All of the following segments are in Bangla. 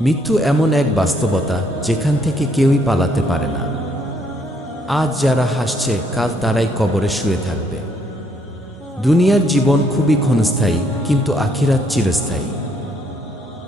মৃত্যু এমন এক বাস্তবতা যেখান থেকে কেউই পালাতে পারে না। আজ যারা হাসছে, কাল তারাই কবরে শুয়ে থাকবে। দুনিয়ার জীবন খুবই ক্ষণস্থায়ী, কিন্তু আখিরাত চিরস্থায়ী।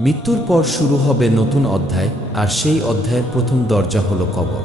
মৃত্যুর পর শুরু হবে নতুন অধ্যায়, আর সেই অধ্যায়ের প্রথম দরজা হলো কবর।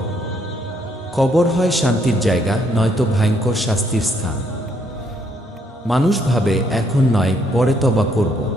কবর হয় শান্তির জায়গা, নয়তো ভয়ঙ্কর শাস্তির স্থান। মানুষ ভাবে, এখন নয়, পরে তবা করব।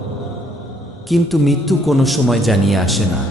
কিন্তু মৃত্যু কোনো সময় জানিয়ে আসে না।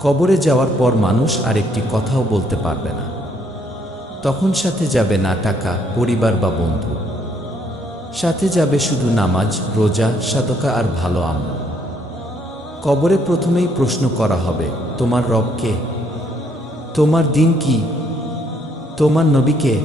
কবরে যাওয়ার পর মানুষ আর একটি কথাও বলতে পারবে না। তখন সাথে যাবে না টাকা, পরিবার বা বন্ধু। সাথে যাবে শুধু নামাজ, রোজা সাদকা আর ভালো আমল। কবরে প্রথমেই প্রশ্ন করা হবে, তোমার রব কে? তোমার দিন কি? তোমার নবীকে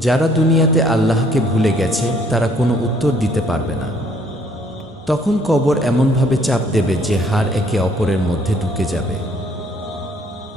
যারা দুনিয়াতে আল্লাহকে ভুলে গেছে, তারা কোনো উত্তর দিতে পারবে না। তখন কবর এমনভাবে চাপ দেবে যে হার একে অপরের মধ্যে ঢুকে যাবে।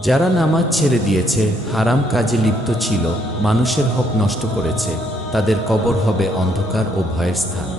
যারা নামাজ ছেড়ে দিয়েছে, হারাম কাজে লিপ্ত ছিল, মানুষের হক নষ্ট করেছে, তাদের কবর হবে অন্ধকার ও ভয়ের স্থান।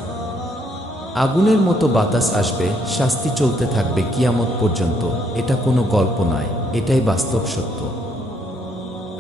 আগুনের মতো বাতাস আসবে, শাস্তি চলতে থাকবে কিয়ামত পর্যন্ত। এটা কোনো গল্প নয়, এটাই বাস্তব সত্য।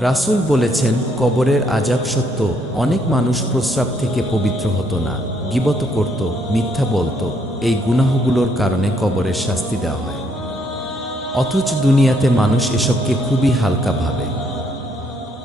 রাসূল বলেছেন, কবরের আজাব সত্য, অনেক মানুষ প্রস্রাব থেকে পবিত্র হতো না, গিবত করত, মিথ্যা বলতো। এই গুনাহগুলোর কারণে কবরের শাস্তি দেওয়া হয়। অথচ দুনিয়াতে মানুষ এসবকে খুবই হালকা ভাবে।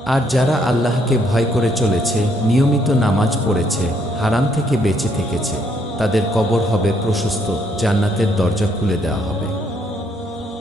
আর যারা আল্লাহকে ভয় করে চলেছে, নিয়মিত নামাজ পড়েছে, হারাম থেকে বেঁচে থেকেছে, তাদের কবর হবে প্রশস্ত, জান্নাতের দরজা খুলে দেওয়া হবে।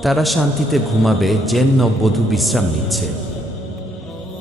তারা শান্তিতে ঘুমাবে জেন নববধূ বিশ্রাম নিচ্ছে।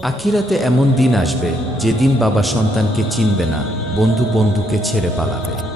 আখিরাতে এমন দিন আসবে, যেদিন বাবা সন্তানকে চিনবে না, বন্ধু বন্ধুকে ছেড়ে পালাবে।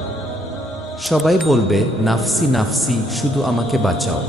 সবাই বলবে, নাফসি নাফসি, শুধু আমাকে বাঁচাও।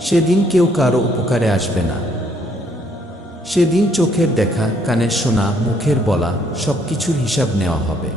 সেদিন কেউ কারও উপকারে আসবে না। সেদিন চোখের দেখা, কানের শোনা মুখের বলা সব কিছুর হিসাব নেওয়া হবে।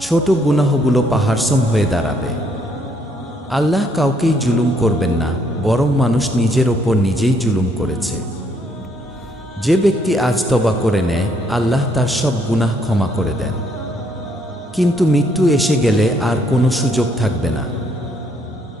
ছোট গুনাহগুলো পাহাড়সম হয়ে দাঁড়াবে। আল্লাহ কাউকেই জুলুম করবেন না, বরং মানুষ নিজের ওপর নিজেই জুলুম করেছে। যে ব্যক্তি আজ তবা করে নেয়, আল্লাহ তার সব গুনাহ ক্ষমা করে দেন। কিন্তু মৃত্যু এসে গেলে আর কোনো সুযোগ থাকবে না।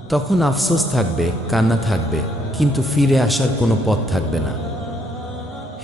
তখন আফসোস থাকবে, কান্না থাকবে, কিন্তু ফিরে আসার কোনো পথ থাকবে না।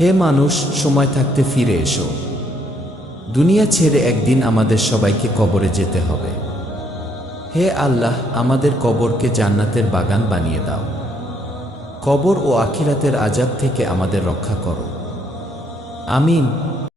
হে মানুষ, সময় থাকতে ফিরে এসো। দুনিয়া ছেড়ে একদিন আমাদের সবাইকে কবরে যেতে হবে। হে আল্লাহ, আমাদের কবরকে জান্নাতের বাগান বানিয়ে দাও। কবর ও আখিরাতের আজাব থেকে আমাদের রক্ষা করো। আমিন।